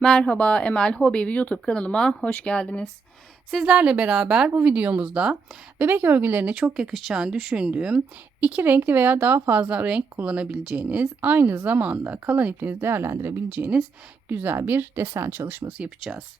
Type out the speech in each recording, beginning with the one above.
Merhaba Emel Hobi YouTube kanalıma hoş geldiniz. Sizlerle beraber bu videomuzda bebek örgülerine çok yakışacağını düşündüğüm iki renkli veya daha fazla renk kullanabileceğiniz aynı zamanda kalan iplerinizi değerlendirebileceğiniz güzel bir desen çalışması yapacağız.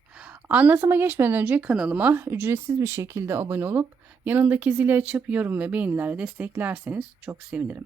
Anlatıma geçmeden önce kanalıma ücretsiz bir şekilde abone olup yanındaki zili açıp yorum ve beğenilerle desteklerseniz çok sevinirim.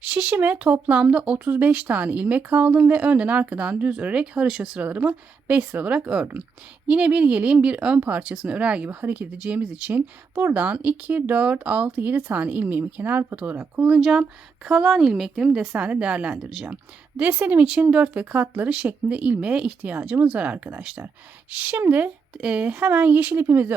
Şişime toplamda 35 tane ilmek aldım ve önden arkadan düz örerek haroşa sıralarımı 5 sıra olarak ördüm. Yine bir yeleğin bir ön parçasını örer gibi hareket edeceğimiz için buradan 2, 4, 6, 7 tane ilmeğimi kenar pat olarak kullanacağım. Kalan ilmeklerimi desende değerlendireceğim. Desenim için 4 ve katları şeklinde ilmeğe ihtiyacımız var arkadaşlar. Şimdi e, hemen yeşil ipimizle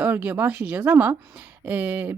örgüye başlayacağız ama e,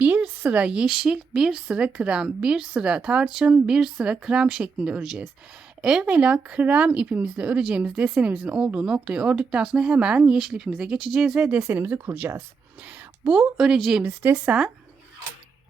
bir sıra yeşil, bir sıra krem, bir sıra tarçın, bir sıra krem şeklinde öreceğiz. Evvela krem ipimizle öreceğimiz desenimizin olduğu noktayı ördükten sonra hemen yeşil ipimize geçeceğiz ve desenimizi kuracağız. Bu öreceğimiz desen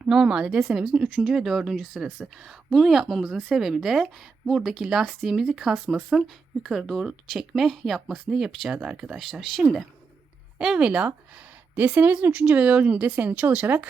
normalde desenimizin 3. ve 4. sırası. Bunu yapmamızın sebebi de buradaki lastiğimizi kasmasın, yukarı doğru çekme yapmasını yapacağız arkadaşlar. Şimdi evvela desenimizin 3. ve 4. desenini çalışarak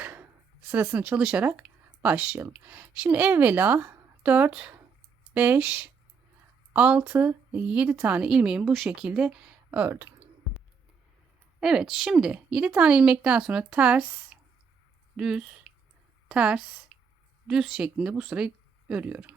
sırasını çalışarak başlayalım. Şimdi evvela 4 5 6 7 tane ilmeğimi bu şekilde ördüm. Evet şimdi 7 tane ilmekten sonra ters düz ters düz şeklinde bu sırayı örüyorum.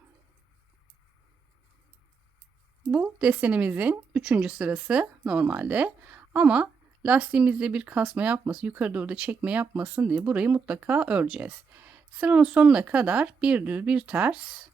Bu desenimizin 3. sırası normalde ama lastiğimizde bir kasma yapmasın, yukarı doğru da çekme yapmasın diye burayı mutlaka öreceğiz. Sıranın sonuna kadar bir düz bir ters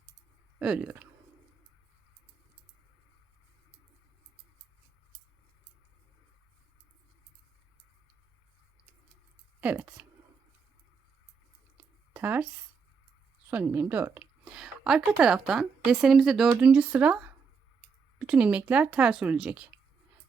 örüyorum. Evet. Ters son ilmeğimi de ördüm. Arka taraftan desenimizde dördüncü sıra bütün ilmekler ters örülecek.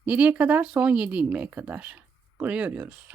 Nereye kadar? Son 7 ilmeğe kadar. Burayı örüyoruz.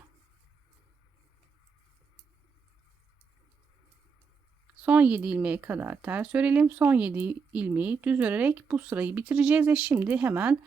Son 7 ilmeğe kadar ters örelim. Son 7 ilmeği düz örerek bu sırayı bitireceğiz ve şimdi hemen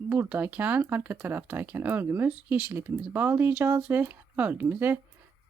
buradayken arka taraftayken örgümüz yeşil ipimizi bağlayacağız ve örgümüze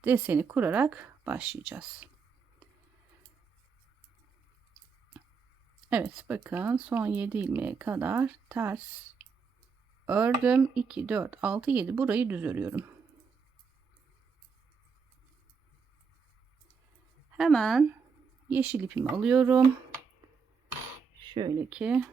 deseni kurarak başlayacağız. Evet bakın son 7 ilmeğe kadar ters ördüm. 2 4 6 7 burayı düz örüyorum. Hemen yeşil ipimi alıyorum. Şöyle ki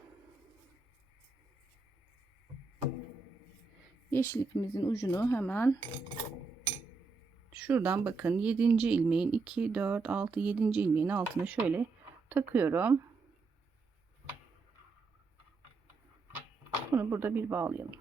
yeşil ipimizin ucunu hemen şuradan bakın 7. ilmeğin 2 4 6 7. ilmeğin altına şöyle takıyorum Bunu burada bir bağlayalım.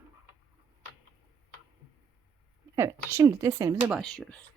Evet şimdi desenimize başlıyoruz.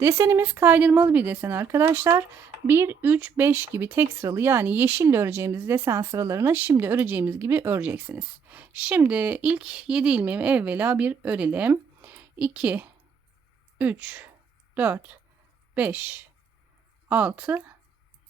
Desenimiz kaydırmalı bir desen arkadaşlar. 1, 3, 5 gibi tek sıralı yani yeşille öreceğimiz desen sıralarına şimdi öreceğimiz gibi öreceksiniz. Şimdi ilk 7 ilmeğimi evvela bir örelim. 2, 3, 4, 5, 6,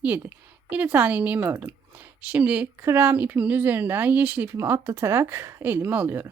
7. 7 tane ilmeğimi ördüm. Şimdi krem ipimin üzerinden yeşil ipimi atlatarak elime alıyorum.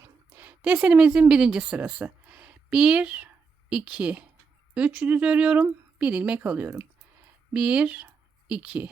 Desenimizin birinci sırası. 1, 2, 3 düz örüyorum. 1 ilmek alıyorum. 1, 2,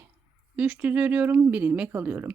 3 düz örüyorum. 1 ilmek alıyorum.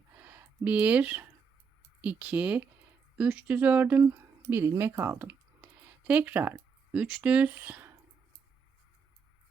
1, 2, 3 düz ördüm. 1 ilmek aldım. Tekrar 3 düz.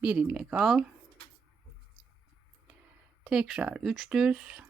1 ilmek al. Tekrar 3 düz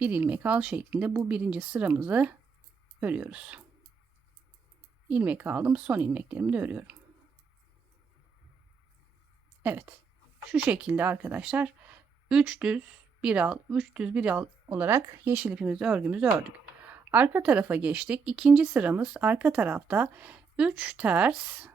bir ilmek al şeklinde bu birinci sıramızı örüyoruz. ilmek aldım. Son ilmeklerimi de örüyorum. Evet. Şu şekilde arkadaşlar 3 düz bir al 3 düz bir al olarak yeşil ipimizi örgümüzü ördük. Arka tarafa geçtik. İkinci sıramız arka tarafta 3 ters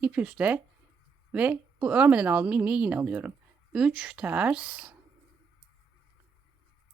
ip üste ve bu örmeden aldığım ilmeği yine alıyorum. 3 ters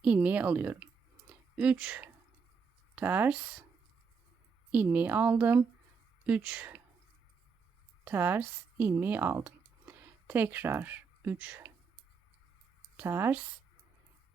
ilmeği alıyorum. 3 ters ilmeği aldım. 3 ters ilmeği aldım. Tekrar 3 ters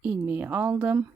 ilmeği aldım.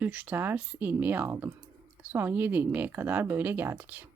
3 ters ilmeği aldım. Son 7 ilmeğe kadar böyle geldik.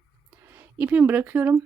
İpimi bırakıyorum.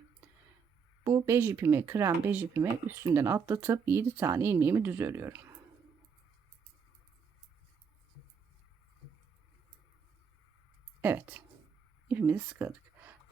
Bu bej ipimi, krem bej ipimi üstünden atlatıp 7 tane ilmeğimi düz örüyorum. Evet. İpimizi sıkaladık.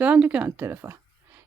Döndük ön tarafa.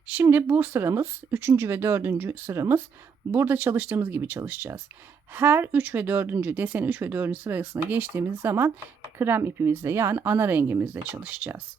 Şimdi bu sıramız 3. ve 4. sıramız burada çalıştığımız gibi çalışacağız. Her 3 ve 4. desen 3 ve 4. sırasına geçtiğimiz zaman krem ipimizle yani ana rengimizle çalışacağız.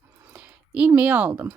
İlmeği aldım.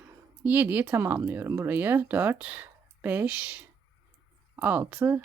7'yi tamamlıyorum burayı. 4 5 6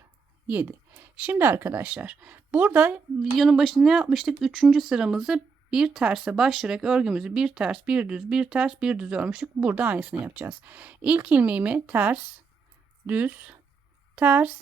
7. Şimdi arkadaşlar burada videonun başında ne yapmıştık? 3. sıramızı bir terse başlayarak örgümüzü bir ters bir düz bir ters bir düz örmüştük. Burada aynısını yapacağız. İlk ilmeğimi ters düz ters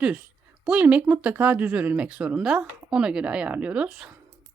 düz. Bu ilmek mutlaka düz örülmek zorunda. Ona göre ayarlıyoruz.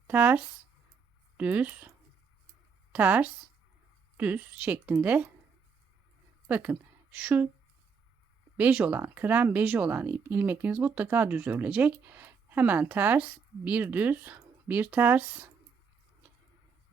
Ters düz ters düz şeklinde. Bakın şu bej olan krem beji olan ilmekleriniz mutlaka düz örülecek. Hemen ters bir düz bir ters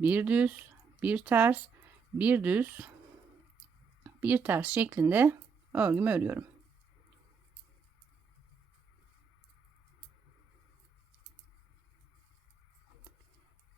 bir düz, bir ters, bir düz, bir ters şeklinde örgümü örüyorum.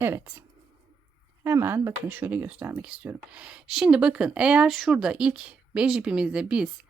Evet. Hemen bakın şöyle göstermek istiyorum. Şimdi bakın eğer şurada ilk bej ipimizde biz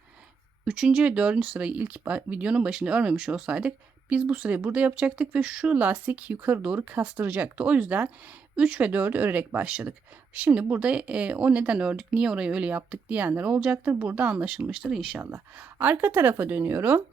3. ve 4. sırayı ilk videonun başında örmemiş olsaydık biz bu sırayı burada yapacaktık ve şu lastik yukarı doğru kastıracaktı. O yüzden 3 ve 4'ü örerek başladık. Şimdi burada e, o neden ördük, niye orayı öyle yaptık diyenler olacaktır. Burada anlaşılmıştır inşallah. Arka tarafa dönüyorum.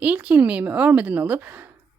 İlk ilmeğimi örmeden alıp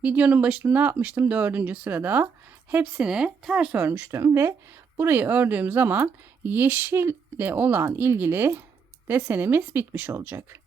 videonun başında ne yapmıştım? 4. sırada hepsini ters örmüştüm ve burayı ördüğüm zaman yeşille olan ilgili desenimiz bitmiş olacak.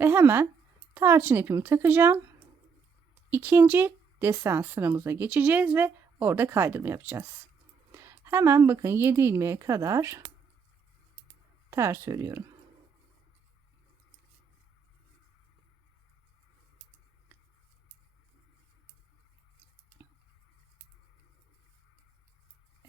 Ve hemen tarçın ipimi takacağım. İkinci desen sıramıza geçeceğiz ve orada kaydırma yapacağız. Hemen bakın 7 ilmeğe kadar ters örüyorum.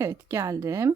Evet geldim.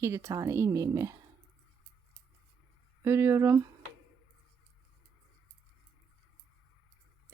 7 tane ilmeğimi örüyorum.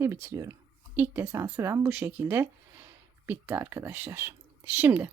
Ve bitiriyorum. İlk desen sıram bu şekilde bitti arkadaşlar. Şimdi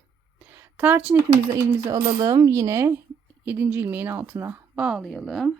Tarçın ipimizi elimize alalım. Yine 7. ilmeğin altına bağlayalım.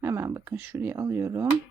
Hemen bakın şuraya alıyorum.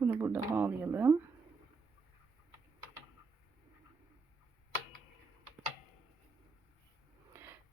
Bunu burada bağlayalım.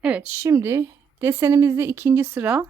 Evet şimdi desenimizde ikinci sıra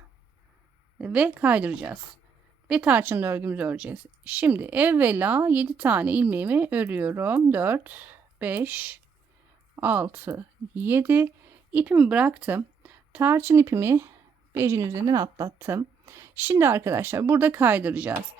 ve kaydıracağız ve tarçın örgümüzü öreceğiz. Şimdi evvela 7 tane ilmeğimi örüyorum. 4, 5, 6, 7. İpimi bıraktım. Tarçın ipimi bejin üzerinden atlattım. Şimdi arkadaşlar burada kaydıracağız.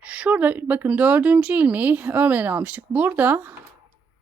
Şurada bakın dördüncü ilmeği örmeden almıştık. Burada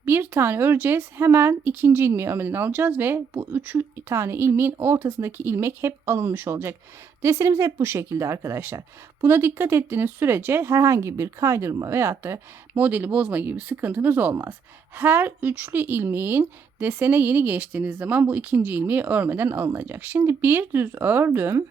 bir tane öreceğiz. Hemen ikinci ilmeği örmeden alacağız ve bu üç tane ilmeğin ortasındaki ilmek hep alınmış olacak. Desenimiz hep bu şekilde arkadaşlar. Buna dikkat ettiğiniz sürece herhangi bir kaydırma veyahut da modeli bozma gibi sıkıntınız olmaz. Her üçlü ilmeğin desene yeni geçtiğiniz zaman bu ikinci ilmeği örmeden alınacak. Şimdi bir düz ördüm.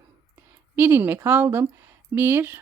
Bir ilmek aldım. Bir,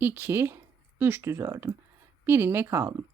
iki, üç düz ördüm. Bir ilmek aldım.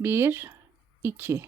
Bir, 2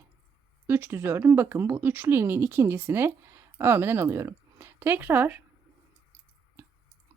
3 düz ördüm. Bakın bu üçlü ilmeğin ikincisini örmeden alıyorum. Tekrar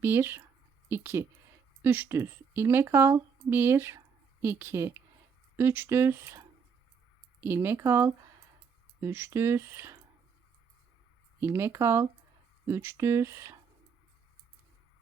1 2 3 düz ilmek al. 1 2 3 düz ilmek al. 3 düz ilmek al. 3 düz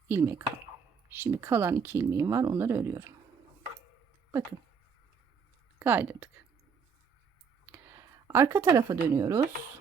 ilmek al. Şimdi kalan iki ilmeğim var. Onları örüyorum. Bakın. Kaydırdık. Arka tarafa dönüyoruz.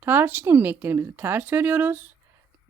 Tarçın ilmeklerimizi ters örüyoruz.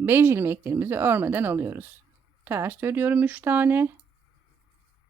Bej ilmeklerimizi örmeden alıyoruz. Ters örüyorum 3 tane.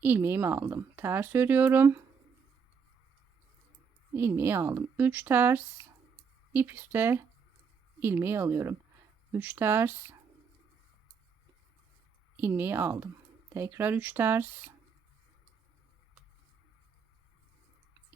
ilmeğimi aldım. Ters örüyorum. ilmeği aldım. 3 ters. ip üste ilmeği alıyorum. 3 ters. ilmeği aldım. Tekrar 3 ters.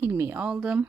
İlmeği aldım.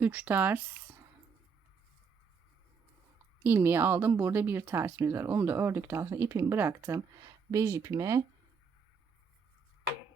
3 ters. ilmeği aldım. Burada bir tersimiz var. Onu da ördükten sonra ipimi bıraktım. Bej ipime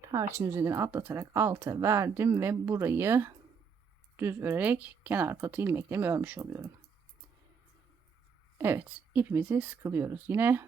tarçın üzerinden atlatarak alta verdim ve burayı düz örerek kenar patı ilmeklerimi örmüş oluyorum. Evet ipimizi sıkılıyoruz yine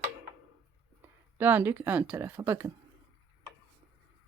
döndük ön tarafa bakın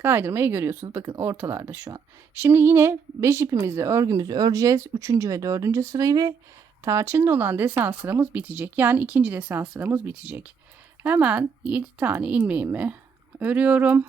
kaydırmayı görüyorsunuz bakın ortalarda şu an şimdi yine 5 ipimizle örgümüzü öreceğiz 3. ve 4. sırayı ve tarçınlı olan desen sıramız bitecek yani ikinci desen sıramız bitecek hemen 7 tane ilmeğimi örüyorum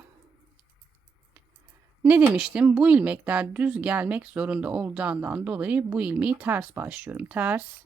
ne demiştim? Bu ilmekler düz gelmek zorunda olacağından dolayı bu ilmeği ters başlıyorum. Ters,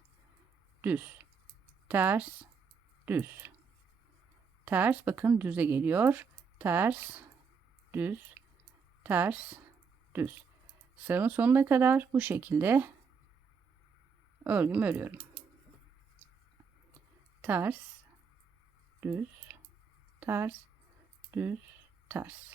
düz, ters, düz. Ters bakın düze geliyor. Ters, düz, ters, düz. Sıranın sonuna kadar bu şekilde örgümü örüyorum. Ters, düz, ters, düz, ters.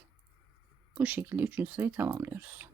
Bu şekilde 3. sırayı tamamlıyoruz.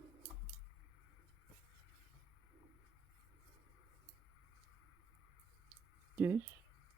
Düz,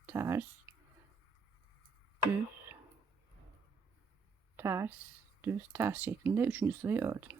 ters, düz, ters, düz, ters şeklinde 3. sırayı ördüm.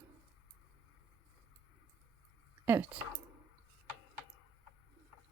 Evet.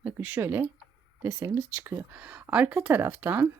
Bakın şöyle desenimiz çıkıyor. Arka taraftan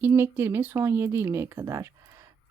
ilmeklerimi son 7 ilmeğe kadar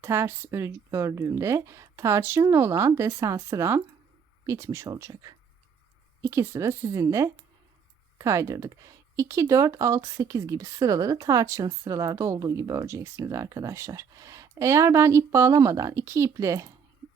ters ördüğümde tarçınlı olan desen sıram bitmiş olacak. 2 sıra sizinle kaydırdık. 2, 4, 6, 8 gibi sıraları tarçın sıralarda olduğu gibi öreceksiniz arkadaşlar. Eğer ben ip bağlamadan iki iple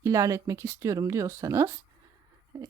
ilerletmek istiyorum diyorsanız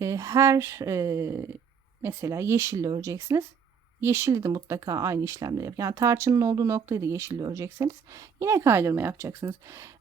e, her e, mesela yeşille öreceksiniz. Yeşilli de mutlaka aynı işlemleri yap. Yani tarçının olduğu noktayı da yeşille örecekseniz yine kaydırma yapacaksınız.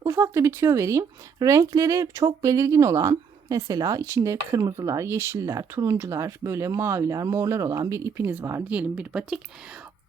Ufak da bir tüyo vereyim. Renkleri çok belirgin olan mesela içinde kırmızılar, yeşiller, turuncular, böyle maviler, morlar olan bir ipiniz var. Diyelim bir batik.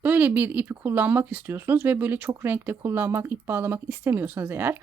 Öyle bir ipi kullanmak istiyorsunuz ve böyle çok renkte kullanmak, ip bağlamak istemiyorsanız eğer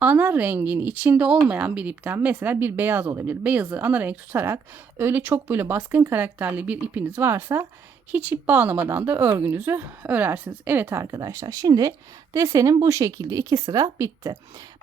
ana rengin içinde olmayan bir ipten mesela bir beyaz olabilir. Beyazı ana renk tutarak öyle çok böyle baskın karakterli bir ipiniz varsa hiç ip bağlamadan da örgünüzü örersiniz. Evet arkadaşlar şimdi desenin bu şekilde iki sıra bitti.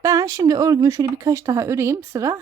Ben şimdi örgümü şöyle birkaç daha öreyim sıra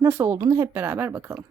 nasıl olduğunu hep beraber bakalım.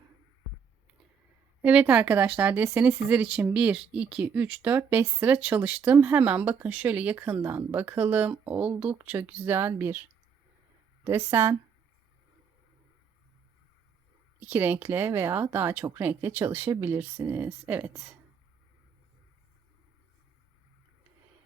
Evet arkadaşlar deseni sizler için 1, 2, 3, 4, 5 sıra çalıştım. Hemen bakın şöyle yakından bakalım. Oldukça güzel bir desen. İki renkle veya daha çok renkle çalışabilirsiniz. Evet.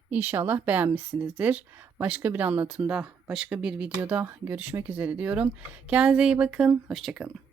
İnşallah beğenmişsinizdir. Başka bir anlatımda, başka bir videoda görüşmek üzere diyorum. Kendinize iyi bakın. Hoşçakalın.